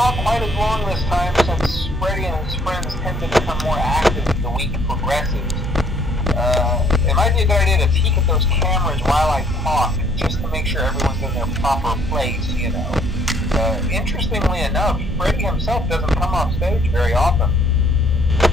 not quite as long this time since Freddy and his friends tend to become more active as the week progresses. Uh, it might be a good idea to peek at those cameras while I talk, just to make sure everyone's in their proper place, you know. Uh, interestingly enough, Freddy himself doesn't come off stage very often.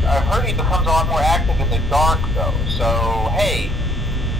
I've heard he becomes a lot more active in the dark, though, so hey,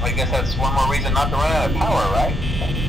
I guess that's one more reason not to run out of power, right?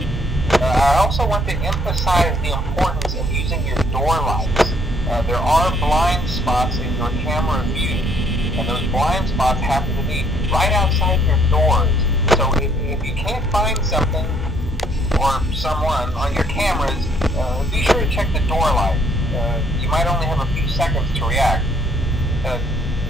Uh, I also want to emphasize the importance of using your door lights. Uh, there are blind spots in your camera view, and those blind spots happen to be right outside your doors. So if, if you can't find something or someone on your cameras, uh, be sure to check the door light. Uh, you might only have a few seconds to react. Uh,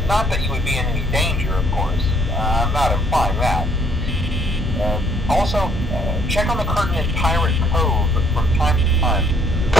not that you would be in any danger, of course. Uh, I'm not implying that. Also, check on the curtain in Pirate Cove from time to time.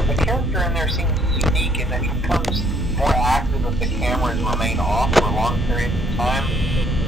The character in there seems unique in that he becomes more active if the cameras remain off for long periods of time.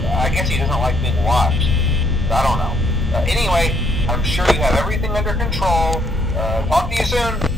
I guess he doesn't like being watched. I don't know. Uh, anyway, I'm sure you have everything under control. Uh, talk to you soon.